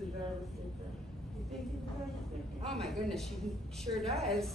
You think? Oh my goodness, she sure does.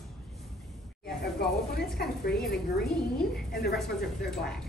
Yeah, a gold one is kind of pretty, and a green, and the rest ones are they're black.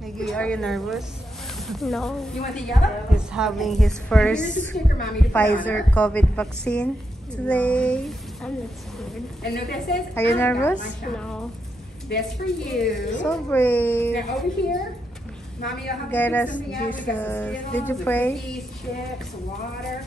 Maggie, are you nervous? No. You want the yellow? He's having his first sticker, Mommy, Pfizer COVID vaccine today. I'm not scared. And look, that says, Are you nervous? No. That's for you. So brave. Now over here, mommy, I'll have to Get us something out. We got some Jesus. Skittles, Did you pray? Cookies, chips, water.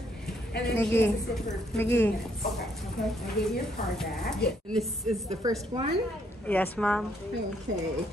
And then Miggy. she has to sit for 15 Miggy. minutes. Okay. Okay. I gave you your card back. And this is the first one. Yes, mom. Okay.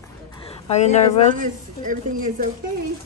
Are you Yeah, As nervous? long as everything is okay.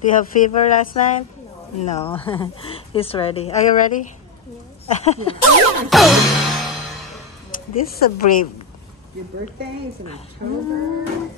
Do you have fever last night? No. He's ready. Are you ready? Yes. this is a brave. Your birthday is in October. Mm.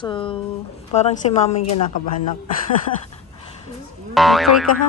So, parang si mama yung kinakabahan na. Pray ka ha?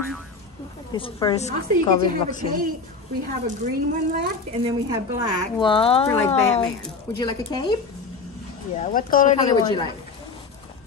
His first Also, you get COVID vaccine. We have a green one left, and then we have black Wow. for like Batman. Would you like a cape? Yeah, what color, What do you would want? you like?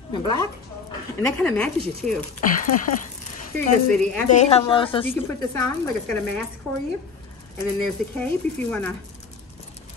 You black? And that kind of matches you too. Here you go, And sweetie. After they you get have the shot, also you can put this on, like it's got a mask for you. And then there's the cape if you want to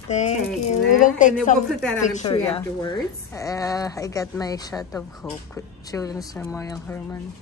Thank take you. We will take and then some we'll put that on picture, yeah. afterwards. Uh, I got my shot of hope with Children's Memorial Hermann.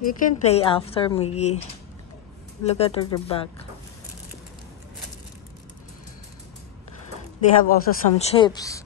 You can play after me. Look at her back. They have also some chips.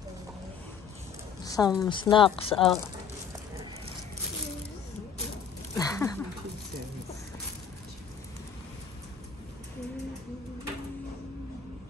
Some snacks. Uh,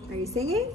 Are you singing?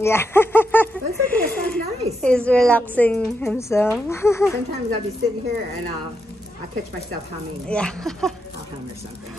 yeah. That's okay. It sounds nice. He's relaxing himself. Sometimes I'll be sitting here and I'll, I'll catch myself humming. yeah. I'll hum or something.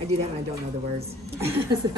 I do that when I don't know the words. so,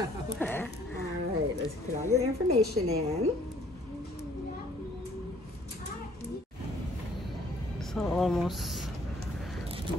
right, let's put all your information in. So almost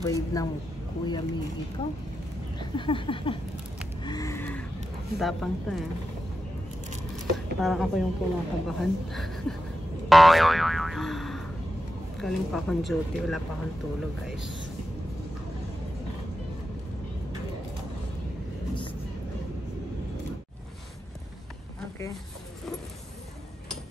brave ng Kuya Miggy ko. Tapang to eh. Parang ako yung kumakabahan. Galing pa akong duty. Wala pa akong tulog guys.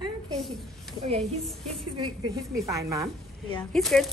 Okay. Okay. Oh yeah, he's he's he's gonna, he's gonna be fine, mom. Yeah. He's good.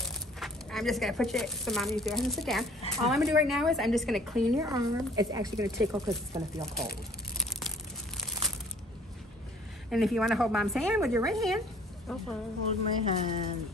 I'm just gonna put you. So mom, you go ahead and sit down. All I'm gonna do right now is I'm just gonna clean your arm. It's actually gonna tickle because it's gonna feel cold. And if you want to hold mom's hand with your right hand, Okay. Hold my hand.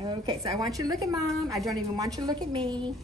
Okay, so I want you to look at mom. I don't even want you to look at me.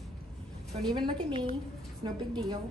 Don't even look at me. It's no big deal.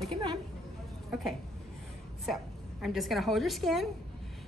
Look at mom. Okay. So I'm just gonna hold your skin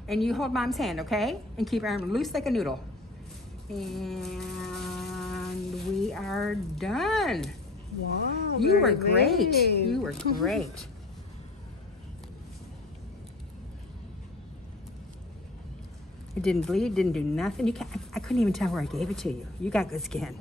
and you hold mom's hand, okay? And keep your arm loose like a noodle. And we are done. Wow. You were great. You were great. It didn't bleed, didn't do nothing. You can't, I couldn't even tell where I gave it to you. You got good skin.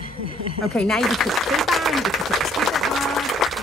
okay, now you can put tape on, you can put on.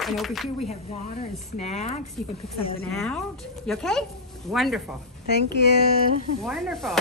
And over here we have water and snacks. You can pick something out. You okay? Wonderful. Thank you. Wonderful.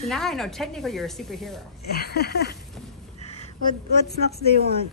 So now I know technically you're a superhero. what what snacks do you want?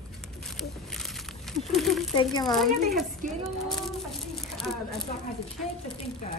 Thank you, Oh, yeah, mom. they have Skittles. I think uh, as well as a chips. I think uh,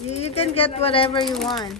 You, you can get whatever you want.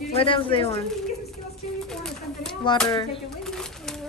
You What else some they want? You get some Skittles too if you want. Water. Take it with you.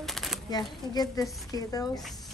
Yeah, you get the Skittles.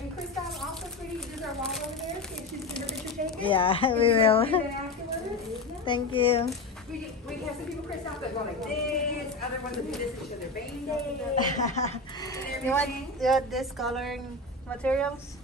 And Christoph, also sweetie, there's our wallet over there. See if she's in her picture taken. Yeah, we will. do that afterwards. Thank you. We, we have some people, Christoph, that go like this. Other ones that do this and show their band-aid. and You want, everything. you want this coloring materials?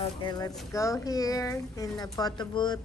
Okay, let's go here in the photo booth.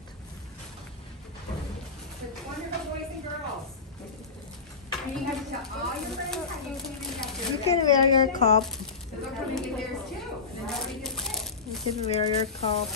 It's wonderful boys and girls. And you have to tell all your friends how you came in after You can wear your cup. So they'll come and get theirs too. And then nobody gets sick. You can wear your cup.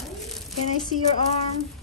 Can I see your arm?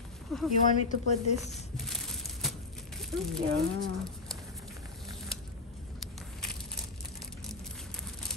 You want me to put this? Yeah.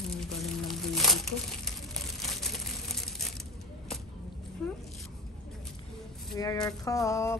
Ang galing ng baby ko. We are your cup.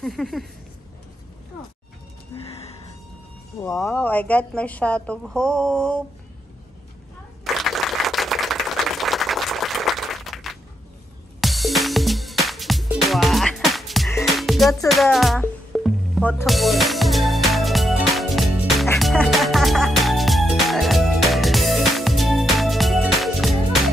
wow, I got my shot of hope. Go to the water bowl.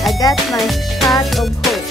I got my shot of hope.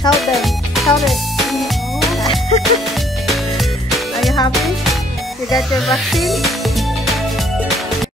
Shout them. Shout it. Are you happy?